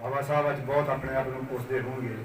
ਬਾਬਾ ਸਾਹਿਬ ਅੱਜ ਬਹੁਤ ਆਪਣੇ ਆਪ ਨੂੰ ਪੁੱਛਦੇ ਹੋਣਗੇ।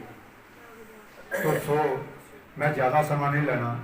ਤੋ ਸੋ ਮੈਂ ਜ਼ਿਆਦਾ ਸਮਾਂ ਨਹੀਂ ਲੈਣਾ।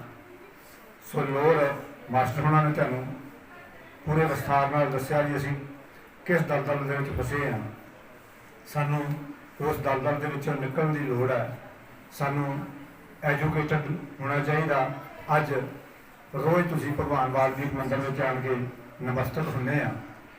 ਸੋ ਲੋਰ ਮਾਸਟਰ ਹੋਣਾ ਨੇ ਤੁਹਾਨੂੰ ਪੂਰੇ ਵਿਸਥਾਰ ਨਾਲ ਦੱਸਿਆ ਵੀ ਅਸੀਂ ਕਿਸ ਦਲਦਲ ਦੇ ਵਿੱਚ ਫਸੇ ਹਾਂ। ਸਾਨੂੰ ਉਸ ਦਲਦਲ ਦੇ ਵਿੱਚੋਂ ਨਿਕਲਣ ਦੀ ਲੋੜ ਹੈ। ਸਾਨੂੰ ਐਜੂਕੇਟਡ ਹੋਣਾ ਚਾਹੀਦਾ। ਅੱਜ ਰੋਜ਼ ਤੁਸੀਂ ਭਗਵਾਨ ਵਾਲਮੀਕ ਮੰਦਰ ਵਿੱਚ ਆਣ ਕੇ ਨਮਸਤਕ ਹੁੰਦੇ ਆ,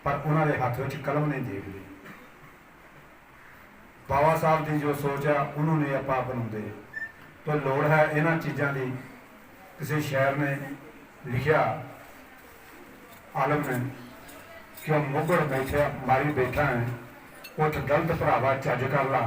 ਪਰ ਉਹਨਾਂ ਦੇ ਹੱਥ ਵਿੱਚ ਕਲਮ ਨਹੀਂ ਦੇਖਦੇ। ਬਾਬਾ ਸਾਹਿਬ ਦੀ ਜੋ ਸੋਚ ਆ, ਉਹਨੂੰ ਨਹੀਂ ਆਪਾਂ ਅਪਣਾਉਂਦੇ ਤਾਂ ਲੋੜ ਹੈ ਇਹਨਾਂ ਚੀਜ਼ਾਂ ਦੀ। ਕਿਸੇ ਸ਼ਾਇਰ ਨੇ ਲਿਖਿਆ, ਆਲਮ ਨੇ, ਕਿ ਉਹ ਮੁਗੜ ਬੈਠਿਆ, ਮਾਰੀ ਬੈਠਾ ਹੈ। ਉੱਠ ਦਲਤ ਭਰਾਵਾ, ਚੱਜ ਕਰ ਲਾ।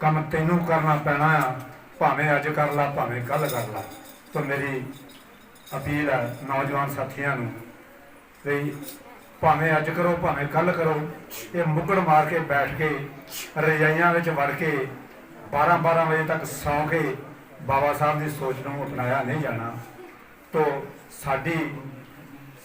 ਕੰਮ ਤੈਨੂੰ ਕਰਨਾ ਪੈਣਾ ਆ, ਭਾਵੇਂ ਅੱਜ ਕਰ ਲਾ, ਭਾਵੇਂ ਕੱਲ ਕਰ ਲਾ। ਤਾਂ ਮੇਰੀ ਅਪੀਲ ਹੈ ਨੌਜਵਾਨ ਸਾਥੀਆਂ ਨੂੰ, ਵੀ ਭਾਵੇਂ ਅੱਜ ਕਰੋ, ਭਾਵੇਂ ਕੱਲ ਕਰੋ, ਇਹ ਮੁੱਗੜ ਮਾਰ ਕੇ ਬੈਠ ਕੇ, ਰਜਾਈਆਂ ਵਿੱਚ ਵੜ ਕੇ 12 12 ਵਜੇ ਤੱਕ ਸੌਂ ਕੇ ਬਾਬਾ ਸਾਹਿਬ ਦੀ ਸੋਚ ਨੂੰ ਅਪਣਾਇਆ ਨਹੀਂ ਜਾਣਾ। ਤੋਂ ਸਾਡੀ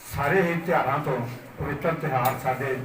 ਸਾਰੇ ਹੀ ਤਿਉਹਾਰਾਂ ਤੋਂ ਪਵਿੱਤਰ ਤਿਉਹਾਰ ਸਾਡੇ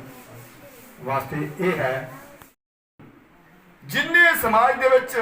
ਵਾਸਤੇ ਇਹ ਹੈ, ਜਿੰਨੇ ਸਮਾਜ ਦੇ ਵਿੱਚ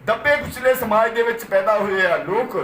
ਦੱਬੇ ਕੁਚਲੇ ਸਮਾਜ ਦੇ ਵਿੱਚ ਪੈਦਾ ਹੋਏ ਆ ਲੋਕ,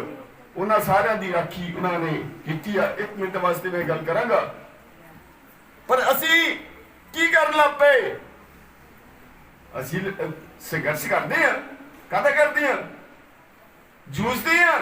ਉਹਨਾਂ ਸਾਰਿਆਂ ਦੀ ਰਾਖੀ ਉਹਨਾਂ ਨੇ ਕੀਤੀ ਆ। ਇੱਕ ਮਿੰਟ ਵਾਸਤੇ ਮੈਂ ਗੱਲ ਕਰਾਂਗਾ। ਪਰ ਅਸੀਂ ਕੀ ਕਰਨ ਲੱਗ ਪਏ? ਅਸੀਂ ਸੰਘਰਸ਼ ਕਰਦੇ ਆ ਕਾਹਦਾ ਕਰਦੇ ਆ ਜੂਝਦੇ ਆ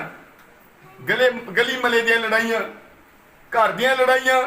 ਗਲੇ, ਗਲੀ ਮਲੇ ਦੀਆਂ ਲੜਾਈਆਂ, ਘਰ ਦੀਆਂ ਲੜਾਈਆਂ,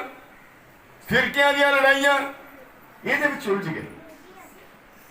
ਫਿਰਕਿਆਂ ਦੀਆਂ ਲੜਾਈਆਂ, ਇਹਦੇ ਵਿੱਚ ਉਲਝ ਗਏ।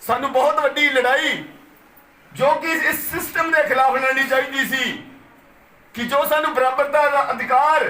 ਸਾਨੂੰ ਬਹੁਤ ਵੱਡੀ ਲੜਾਈ, ਜੋ ਕਿ ਇਸ ਸਿਸਟਮ ਦੇ ਖਿਲਾਫ ਲੜਨੀ ਚਾਹੀਦੀ ਸੀ, ਕਿ ਜੋ ਸਾਨੂੰ ਬਰਾਬਰਤਾ ਦਾ ਅਧਿਕਾਰ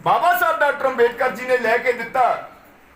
ਬਾਬਾ ਸਾਹਿਬ ਡਾਕਟਰ ਅੰਬੇਡਕਰ ਜੀ ਨੇ ਲੈ ਕੇ ਦਿੱਤਾ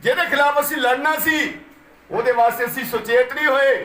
ਜਿਹਦੇ ਖਿਲਾਫ ਅਸੀਂ ਲੜਨਾ ਸੀ, ਉਹਦੇ ਵਾਸਤੇ ਅਸੀਂ ਸੁਚੇਤ ਨਹੀਂ ਹੋਏ,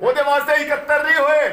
ਉਹਦੇ ਵਾਸਤੇ ਇਕੱਤਰ ਨਹੀਂ ਹੋਏ।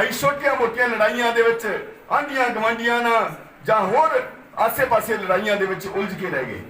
ਅਸੀਂ ਛੋਟੀਆਂ ਮੋਟੀਆਂ ਲੜਾਈਆਂ ਦੇ ਵਿੱਚ ਆਂਢੀਆਂ ਗਵਾਂਢੀਆਂ ਨਾਲ ਜਾਂ ਹੋਰ ਆਸੇ-ਪਾਸੇ ਲੜਾਈਆਂ ਦੇ ਵਿੱਚ ਉਲਝ ਕੇ ਰਹਿ ਗਏ।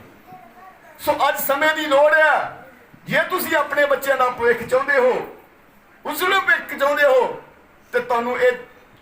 ਸੋ ਅੱਜ ਸਮੇਂ ਦੀ ਲੋੜ ਹੈ, ਜੇ ਤੁਸੀਂ ਆਪਣੇ ਬੱਚਿਆਂ ਦਾ ਭਵਿੱਖ ਚਾਹੁੰਦੇ ਹੋ ਉਸਨੂੰ ਭਵਿੱਖ ਚਾਹੁੰਦੇ ਹੋ, ਤੇ ਤੁਹਾਨੂੰ ਇਹ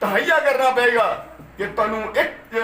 ਤਹਈਆ ਕਰਨਾ ਪਏਗਾ ਕਿ ਤੁਹਾਨੂੰ ਇੱਕ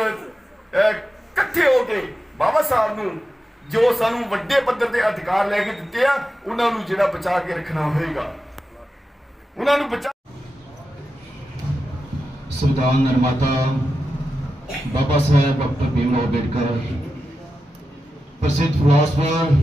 ਇਕੱਠੇ ਹੋ ਕੇ ਬਾਬਾ ਸਾਹਿਬ ਨੂੰ ਜੋ ਸਾਨੂੰ ਵੱਡੇ ਪੱਧਰ ਤੇ ਅਧਿਕਾਰ ਲੈ ਕੇ ਦਿੱਤੇ ਆ, ਉਹਨਾਂ ਨੂੰ ਜਿਹੜਾ ਬਚਾ ਕੇ ਰੱਖਣਾ ਹੋਏਗਾ। ਉਹਨਾਂ ਨੂੰ ਬਚਾ ਸੰਵਿਧਾਨ ਨਿਰਮਾਤਾ ਬਾਬਾ ਸਾਹਿਬ, ਡਾਕਟਰ ਭੀਮ ਅੰਬੇਡਕਰ। ਪ੍ਰਸਿੱਧ ਫਿਲਾਸਫਰ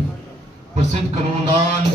ਪ੍ਰਸਿੱਧ ਕਾਨੂੰਨਦਾਨ,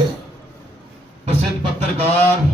ਪ੍ਰਸਿੱਧ ਪੱਤਰਕਾਰ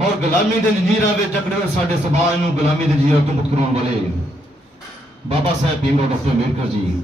ਔਰ ਗੁਲਾਮੀ ਦੇ ਜ਼ੰਜੀਰਾਂ ਵਿੱਚ ਅਕੜੇ ਸਾਡੇ ਸਮਾਜ ਨੂੰ ਗੁਲਾਮੀ ਦੇ ਜ਼ੰਜੀਰਾਂ ਤੋਂ ਮੁਕਤ ਕਰਾਉਣ ਵਾਲੇ ਬਾਬਾ ਸਾਹਿਬ ਭੀਮ ਰਾਓ ਅੰਬੇਡਕਰ ਜੀ।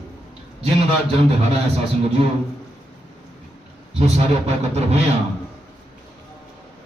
ਜਿਨ੍ਹਾਂ ਦਾ ਜਨਮ ਦਿਹਾੜਾ ਹੈ ਸਾਸਨ ਵਜੋ ਸੋ ਸਾਰੇ ਆਪਾਂ ਇਕੱਤਰ ਹੋਏ ਆ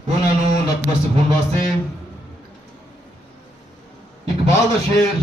ਉਹਨਾਂ ਨੂੰ ਨਤਮਸਤਕ ਹੋਣ ਵਾਸਤੇ इकबाल का शेर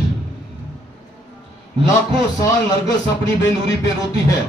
लाखों साल नरगस अपनी बेनूरी पे रोती है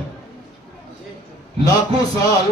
लाखों साल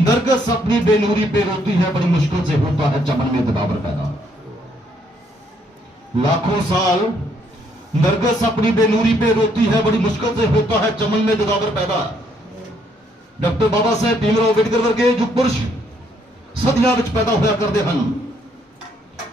नरगस अपनी बेनूरी पे रोती है बड़ी मुश्किल से होता है चमन में दबावर पैदा लाखों साल नरगस अपनी बेनूरी पे रोती है बड़ी मुश्किल से होता है चमन में दबावर पैदा ਡਾਕਟਰ ਬਾਬਾ ਸਾਹਿਬ ਭੀਮਰਾਓ ਅੰਬੇਡਕਰ ਵਰਗੇ ਜੋ ਪੁਰਸ਼ ਸਦੀਆਂ ਵਿੱਚ ਪੈਦਾ ਹੋਇਆ ਕਰਦੇ ਹਨ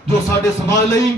ਜੋ ਸਾਡੇ ਸਮਾਜ ਲਈ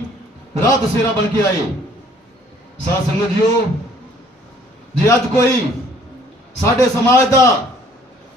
ਰਾਹ ਦਸੇਰਾ ਬਣ ਕੇ ਆਏ ਸਾਧ ਸੰਗਤ ਜੀਓ ਜੇ ਅੱਜ ਕੋਈ ਸਾਡੇ ਸਮਾਜ ਦਾ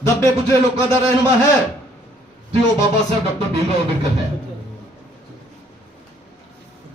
ਦੱਬੇ ਕੁਚਲੇ ਲੋਕਾਂ ਦਾ ਰਹਿਨੁਮਾ ਹੈ ਤੇ ਉਹ ਬਾਬਾ ਸਾਹਿਬ ਡਾਕਟਰ ਭੀਮਰਾਓ ਅੰਬੇਡਕਰ ਹੈ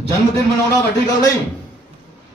ਜਨਮ ਦਿਨ ਮਨਾਉਣਾ ਵੱਡੀ ਗੱਲ ਨਹੀਂ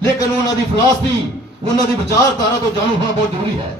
ਲੇਕਿਨ ਉਹਨਾਂ ਦੀ ਫਿਲਾਸਫੀ ਉਹਨਾਂ ਦੀ ਵਿਚਾਰਧਾਰਾ ਤੋਂ ਜਾਣੂ ਹੋਣਾ ਬਹੁਤ ਜ਼ਰੂਰੀ ਹੈ।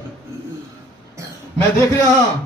ਮੈਂ ਦੇਖ ਰਿਹਾ ਹਾਂ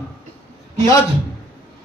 ਕਿ ਅੱਜ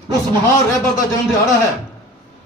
ਉਸ ਮਹਾਨ ਰਹਿਬਰ ਦਾ ਜਨਮ ਦਿਹਾੜਾ ਹੈ,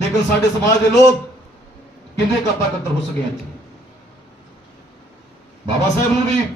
ਲੇਕਿਨ ਸਾਡੇ ਸਮਾਜ ਦੇ ਲੋਕ ਕਿੰਨੇ ਕੱਪਾ ਇਕੱਤਰ ਹੋ ਸਕੇ ਇੱਥੇ? ਬਾਬਾ ਸਾਹਿਬ ਨੂੰ ਵੀ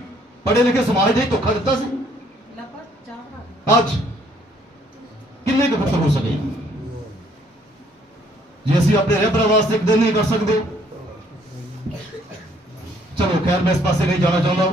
ਪੜ੍ਹੇ ਲਿਖੇ ਸਮਾਜ ਦੇ ਹੀ ਧੋਖਾ ਦਿੱਤਾ ਸੀ। ਅੱਜ ਕਿੰਨੇ ਕੁ ਇਕੱਤਰ ਹੋ ਸਕੇ? ਜੇ ਅਸੀਂ ਆਪਣੇ ਰਹਿਬਰਾਂ ਵਾਸਤੇ ਇੱਕ ਦਿਨ ਨਹੀਂ ਕਰ ਸਕਦੇ ਚਲੋ ਖੈਰ, ਮੈਂ ਇਸ ਪਾਸੇ ਨਹੀਂ ਜਾਣਾ ਚਾਹੁੰਦਾ।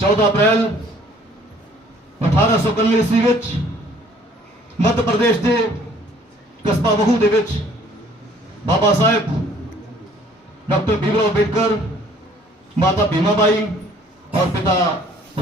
14 ਅਪ੍ਰੈਲ 1891 ਈਸਵੀ ਵਿੱਚ ਮੱਧ ਪ੍ਰਦੇਸ਼ ਦੇ ਕਸਬਾ ਬਹੂ ਦੇ ਵਿੱਚ ਬਾਬਾ ਸਾਹਿਬ, ਡਾਕਟਰ ਭੀਮਰਾਓ ਅੰਬੇਡਕਰ, ਮਾਤਾ ਭੀਮਾ ਬਾਈ ਔਰ ਪਿਤਾ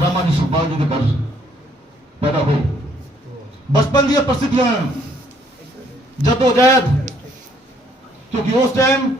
ਰਾਮਾ ਜੀ ਸੁਖਪਾਲ ਜੀ ਦੇ ਘਰ ਪੈਦਾ ਹੋਏ। ਬਚਪਨ ਦੀਆਂ ਪ੍ਰਸਿੱਧੀਆਂ ਜਦੋਂ ਜੈਦ ਕਿਉਂਕਿ ਉਸ ਟਾਈਮ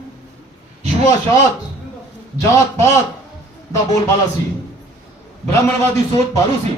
ਛੂਆਛਾਤ ਜਾਤ ਪਾਤ ਦਾ ਬੋਲਬਾਲਾ ਸੀ ਬ੍ਰਾਹਮਣਵਾਦੀ ਸੋਚ ਭਾਰੂ ਸੀ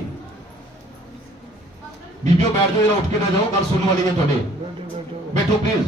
ਬੀਬੀਓ ਬੈਠ ਜਾਓ ਜਰਾ ਉੱਠ ਕੇ ਨਾ ਜਾਓ ਗੱਲ ਸੁਣਨ ਵਾਲੀ ਹੈ ਤੁਹਾਡੇ ਬੈਠੋ ਪਲੀਜ਼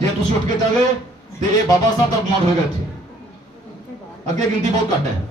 ਜੇ ਤੁਸੀਂ ਉੱਠ ਕੇ ਚੱਲੇ ਤੇ ਇਹ ਬਾਬਾ ਸਾਹਿਬ ਦਾ ਅਪਮਾਨ ਹੋਏਗਾ ਇੱਥੇ ਅੱਗੇ ਗਿਣਤੀ ਬਹੁਤ ਘੱਟ ਹੈ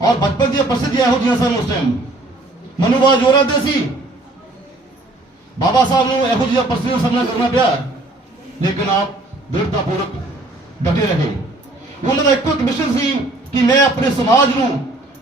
ਔਰ ਬਚਪਨ ਦੀਆਂ ਪ੍ਰਸਿੱਧੀਆਂ ਇਹੋ ਜਿਹੀਆਂ ਸਨ ਉਸ ਟਾਈਮ ਮਨੂਵਾਜ ਜੋਰਾਂ ਦੇ ਸੀ ਬਾਬਾ ਸਾਹਿਬ ਨੂੰ ਇਹੋ ਜਿਹੀਆਂ ਪ੍ਰਸਿੱਧੀਆਂ ਦਾ ਸਾਹਮਣਾ ਕਰਨਾ ਪਿਆ ਲੇਕਿਨ ਆਪ ਦ੍ਰਿੜਤਾਪੂਰਵਕ ਡਟੇ ਰਹੇ। ਉਹਨਾਂ ਦਾ ਇੱਕੋ ਇੱਕ ਮਿਸ਼ਨ ਸੀ ਕਿ ਮੈਂ ਆਪਣੇ ਸਮਾਜ ਨੂੰ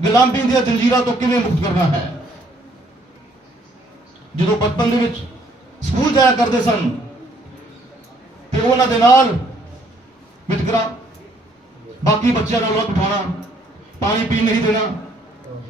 ਗੁਲਾਮੀ ਦੀਆਂ ਜੰਜੀਰਾਂ ਤੋਂ ਕਿਵੇਂ ਮੁਕਤ ਕਰਨਾ ਹੈ। ਜਦੋਂ ਬਚਪਨ ਦੇ ਵਿੱਚ ਸਕੂਲ ਜਾਇਆ ਕਰਦੇ ਸਨ, ਤੇ ਉਹਨਾਂ ਦੇ ਨਾਲ ਵਿਤਕਰਾ ਬਾਕੀ ਬੱਚਿਆਂ ਨੂੰ ਅਲੱਗ ਬਿਠਾਉਣਾ ਪਾਣੀ ਪੀਣ ਨਹੀਂ ਦੇਣਾ,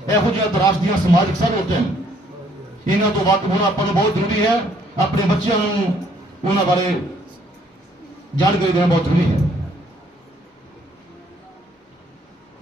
ਇਹੋ ਜਿਹੀਆਂ ਤਰਾਸ਼ਦੀਆਂ ਸਮਾਜਿਕ ਸਭ ਹੁੰਦੇ ਹਨ। ਇਹਨਾਂ ਤੋਂ ਵਾਕਿਫ ਹੋਣਾ ਆਪਾਂ ਨੂੰ ਬਹੁਤ ਜ਼ਰੂਰੀ ਹੈ। ਆਪਣੇ ਬੱਚਿਆਂ ਨੂੰ ਉਹਨਾਂ ਬਾਰੇ ਜਾਣਕਾਰੀ ਦੇਣਾ ਬਹੁਤ ਜ਼ਰੂਰੀ ਹੈ।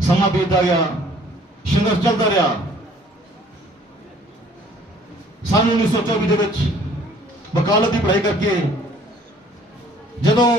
ਸਮਾਂ ਬੀਤਦਾ ਗਿਆ, ਸੰਘਰਸ਼ ਚੱਲਦਾ ਰਿਹਾ। ਸਨ 1924 ਦੇ ਵਿੱਚ ਵਕਾਲਤ ਦੀ ਪੜ੍ਹਾਈ ਕਰਕੇ ਜਦੋਂ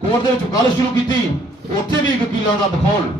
ਕੋਰਟ ਦੇ ਵਿੱਚ ਵਕਾਲਤ ਸ਼ੁਰੂ ਕੀਤੀ, ਉੱਥੇ ਵੀ ਵਕੀਲਾਂ ਦਾ ਬਖੌਲ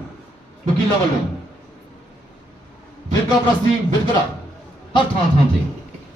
ਵਕੀਲਾਂ ਵੱਲੋਂ। ਫਿਰਕਾ ਪ੍ਰਸਤੀ ਵਿਤਕਰਾ ਹਰ ਥਾਂ ਥਾਂ ਤੇ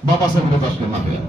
ਬਾਬਾ ਸਾਹਿਬ ਨੂੰ ਬਰਦਾਸ਼ਤ ਕਰਨਾ ਪਿਆ।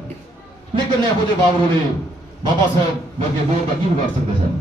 ਲੇਕਿਨ ਇਹੋ ਜਿਹੇ ਬਾਬਰੋ ਨੇ ਬਾਬਾ ਸਾਹਿਬ ਵਰਗੇ ਹੋਰ ਦਾ ਕੀ ਵਿਗਾੜ ਸਕਦੇ ਸਨ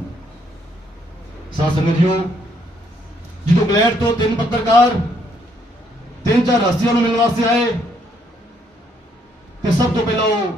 ਸਾਧ ਸੰਗਤ ਜੀਓ ਜਦੋਂ ਇੰਗਲੈਂਡ ਤੋਂ ਤਿੰਨ ਪੱਤਰਕਾਰ ਤਿੰਨ ਚਾਰ ਰਸਤੀਆਂ ਨੂੰ ਮਿਲਣ ਵਾਸਤੇ ਆਏ ਤੇ ਸਭ ਤੋਂ ਪਹਿਲਾਂ ਉਹ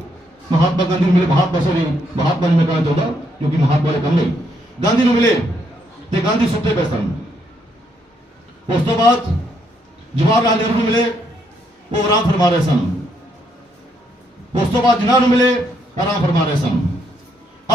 ਮਹਾਤਮਾ ਗਾਂਧੀ ਨੂੰ ਮਿਲੇ ਮਹਾਤਮਾ ਸੋਰੀ ਮਹਾਤਮਾ ਨੂੰ ਮੈਂ ਕਹਿਣਾ ਚਾਹੁੰਦਾ ਕਿਉਂਕਿ ਮਹਾਤਮਾ ਦੇ ਕੰਮ ਨਹੀਂ ਗਾਂਧੀ ਨੂੰ ਮਿਲੇ ਤੇ ਗਾਂਧੀ ਸੁੱਤੇ ਪਏ ਸਨ ਉਸ ਤੋਂ ਬਾਅਦ ਜਵਾਹਰ ਲਾਲ ਨਹਿਰੂ ਨੂੰ ਮਿਲੇ ਉਹ ਆਰਾਮ ਫਰਮਾ ਰਹੇ ਸਨ ਉਸ ਤੋਂ ਬਾਅਦ ਜਿਨ੍ਹਾਂ ਨੂੰ ਮਿਲੇ ਆਰਾਮ ਫਰਮਾ ਰਹੇ ਸਨ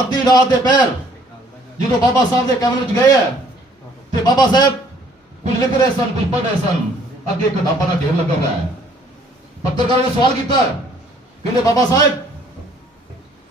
ਅੱਧੀ ਰਾਤ ਦੇ ਪਹਿਰ ਜਦੋਂ ਬਾਬਾ ਸਾਹਿਬ ਦੇ ਕਮਰੇ ਵਿੱਚ ਗਏ ਹੈ ਤੇ ਬਾਬਾ ਸਾਹਿਬ ਕੁਝ ਲਿਖ ਰਹੇ ਸਨ ਕੁਝ ਪੜ੍ਹ ਰਹੇ ਸਨ। ਅੱਗੇ ਕਿਤਾਬਾਂ ਦਾ ਢੇਰ ਲੱਗਾ ਹੋਇਆ ਹੈ। ਪੱਤਰਕਾਰ ਨੇ ਸਵਾਲ ਕੀਤਾ ਕਹਿੰਦੇ ਬਾਬਾ ਸਾਹਿਬ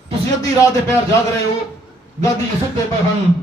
ਤੁਸੀਂ ਅੱਧੀ ਰਾਤ ਦੇ ਪੈਰ ਜਾਗ ਰਹੇ ਹੋ ਗਾਂਧੀ ਜੀ ਸੁੱਤੇ ਪਏ ਹਨ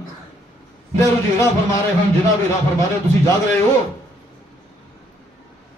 ਨਹਿਰੂ ਜੀ ਰਾਹ ਫਰਮਾ ਰਹੇ ਹਨ ਜਿਨ੍ਹਾਂ ਵੀ ਰਾਹ ਫਰਮਾ ਰਹੇ ਹੋ, ਤੁਸੀਂ ਜਾਗ ਰਹੇ ਹੋ।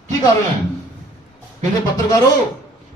ਕੀ ਕਾਰਨ ਹੈ? ਕਹਿੰਦੇ ਪੱਤਰਕਾਰੋ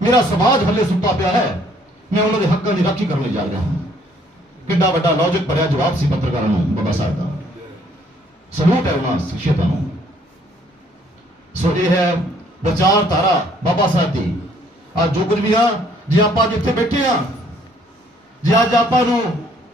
ਮੇਰਾ ਸਮਾਜ ਹੱਲੇ ਸੁੱਤਾ ਪਿਆ ਹੈ ਮੈਂ ਉਹਨਾਂ ਦੇ ਹੱਕਾਂ ਦੀ ਰਾਖੀ ਕਰਨ ਲਈ ਜਾ ਰਿਹਾ ਹਾਂ। ਕਿੰਨਾ ਵੱਡਾ ਲੌਜਿਕ ਭਰਿਆ ਜਵਾਬ ਸੀ ਪੱਤਰਕਾਰਾਂ ਨੂੰ, ਬਾਬਾ ਸਾਹਿਬ ਦਾ। ਸਲੂਟ ਹੈ ਉਹਨਾਂ ਸ਼ਖਸੀਅਤਾਂ ਨੂੰ। ਸੋ ਇਹ ਹੈ ਵਿਚਾਰਧਾਰਾ ਬਾਬਾ ਸਾਹਿਬ ਦੀ। ਅੱਜ ਜੋ ਕੁਝ ਵੀ ਆ ਜੇ ਆਪਾਂ ਜਿੱਥੇ ਬੈਠੇ ਆ ਜੇ ਅੱਜ ਆਪਾਂ ਨੂੰ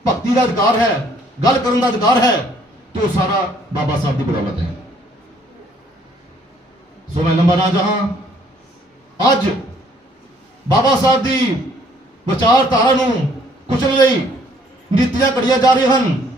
ਭਗਤੀ ਦਾ ਅਧਿਕਾਰ ਹੈ, ਗੱਲ ਕਰਨ ਦਾ ਅਧਿਕਾਰ ਹੈ, ਤੇ ਉਹ ਸਾਰਾ ਬਾਬਾ ਸਾਹਿਬ ਦੀ ਬਦੌਲਤ ਹੈ। ਸੋ ਮੈਂ ਲੰਬਾ ਨਾ ਜਹਾਂ ਅੱਜ ਬਾਬਾ ਸਾਹਿਬ ਦੀ ਵਿਚਾਰਧਾਰਾ ਨੂੰ ਕੁਚਲਣ ਲਈ ਨੀਤੀਆਂ ਘੜੀਆਂ ਜਾ ਰਹੀਆਂ ਹਨ।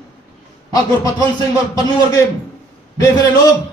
ਆ ਗੁਰਪਤਵੰਤ ਸਿੰਘ ਵਰ, ਪੰਨੂ ਵਰਗੇ ਬੇਫਿਰੇ ਲੋਕ,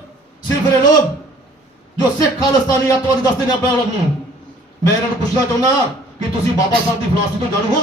ਸਿਰਫਰੇ ਲੋਕ, ਜੋ ਸਿੱਖ ਖਾਲਸਤਾਨੀ ਅੱਤਵਾਦੀ ਦੱਸਦੇ ਨੇ ਆਪਣੇ ਆਪ ਨੂੰ। ਮੈਂ ਇਹਨਾਂ ਨੂੰ ਪੁੱਛਣਾ ਚਾਹੁੰਦਾ ਕਿ ਤੁਸੀਂ ਬਾਬਾ ਸਾਹਿਬ ਦੀ ਫਿਲਾਸਫੀ ਤੋਂ ਜਾਣੂ ਹੋ?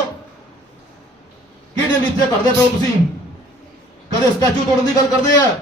ਕਿਹੜੇ ਨੀਤੀਆਂ ਘੜਦੇ ਪਏ ਤੁਸੀਂ? ਕਦੇ ਸਟੈਚੂ ਤੋੜਨ ਦੀ ਗੱਲ ਕਰਦੇ ਆ?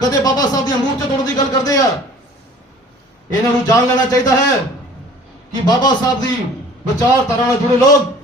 ਕਦੇ ਬਾਬਾ ਸਾਹਿਬ ਦੀਆਂ ਮੂਰਤੀਆਂ ਤੋੜਨ ਦੀ ਗੱਲ ਕਰਦੇ ਆ? ਇਹਨਾਂ ਨੂੰ ਜਾਣ ਲੈਣਾ ਚਾਹੀਦਾ ਹੈ ਕਿ ਬਾਬਾ ਸਾਹਿਬ ਦੀ ਵਿਚਾਰਧਾਰਾ ਨਾਲ ਜੁੜੇ ਲੋਕ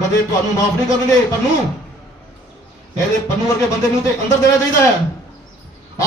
ਕਦੇ ਤੁਹਾਨੂੰ ਮਾਫ ਨਹੀਂ ਕਰਨਗੇ ਪੰਨੂ ਇਹਦੇ ਪੰਨੂ ਵਰਗੇ ਬੰਦੇ ਨੂੰ ਤੇ ਅੰਦਰ ਦੇਣਾ ਚਾਹੀਦਾ ਹੈ।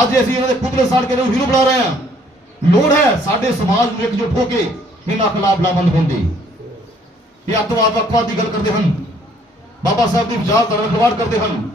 ਅੱਜ ਅਸੀਂ ਇਹਨਾਂ ਦੇ ਪੁੱਤਰੇ ਸਾੜ ਕੇ ਇਹਨੂੰ ਹੀਰੋ ਬਣਾ ਰਹੇ ਹਾਂ। ਲੋੜ ਹੈ ਸਾਡੇ ਸਮਾਜ ਨੂੰ ਇਕਜੁੱਟ ਹੋ ਕੇ ਇਹਨਾਂ ਖਿਲਾਫ ਲਾਮਬੰਦ ਹੋਣ ਦੀ। ਇਹ ਅੱਤਵਾਦ ਵੱਖਵਾਦ ਦੀ ਗੱਲ ਕਰਦੇ ਹਨ। ਬਾਬਾ ਸਾਹਿਬ ਦੀ ਵਿਚਾਰਧਾਰਾ ਨਾਲ ਖਿਲਵਾੜ ਕਰਦੇ ਹਨ।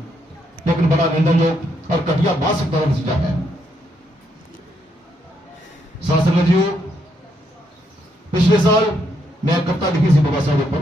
ਲੇਕਿਨ ਬੜਾ ਨਿੰਦਨਯੋਗ ਔਰ ਘਟੀਆ ਮਾਨਸਿਕਤਾ ਦਾ ਨਤੀਜਾ ਹੈ। ਸਾਧ ਸੰਗਤ ਜੀਓ, ਪਿਛਲੇ ਸਾਲ ਮੈਂ ਕਵਿਤਾ ਲਿਖੀ ਸੀ ਬਾਬਾ ਸਾਹਿਬ ਉੱਪਰ।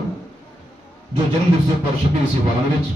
ਜੋ ਜਨਮ ਦਿਵਸ ਦੇ ਉੱਪਰ ਛਪੀ ਸੀ ਅਖਬਾਰਾਂ ਦੇ ਵਿੱਚ,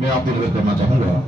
ਮੈਂ ਆਪ ਦੀ ਨਿਵੇਦਨ ਕਰਨਾ ਚਾਹੂੰਗਾ।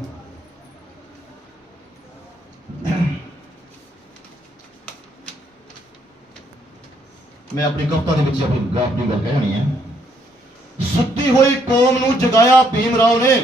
ਮੈਂ ਆਪਣੀ ਕਵਿਤਾ ਦੇ ਵਿੱਚ ਆਪਣੀ ਆਪਣੀ ਗੱਲ ਕਹਿਣੀ ਹੈ। ਸੁੱਤੀ ਹੋਈ ਕੌਮ ਨੂੰ ਜਗਾਇਆ ਭੀਮ ਰਾਓ ਨੇ।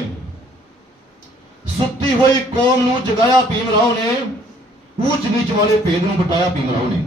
ਸੁੱਤੀ ਹੋਈ ਕੌਮ ਨੂੰ ਜਗਾਇਆ ਭੀਮ ਰਾਓ ਨੇ। ਊਚ ਨੀਚ ਵਾਲੇ ਭੇਦ ਨੂੰ ਬਟਾਇਆ ਭੀਮ ਰਾਓ ਨੇ।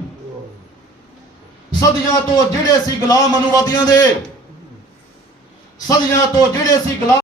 ਸਦੀਆਂ ਤੋਂ ਜਿਹੜੇ ਸੀ ਗੁਲਾਮ ਅਨੁਵਾਦੀਆਂ ਦੇ ਸਦੀਆਂ ਤੋਂ ਜਿਹੜੇ ਅਸੀਂ ਗੁਲਾਮ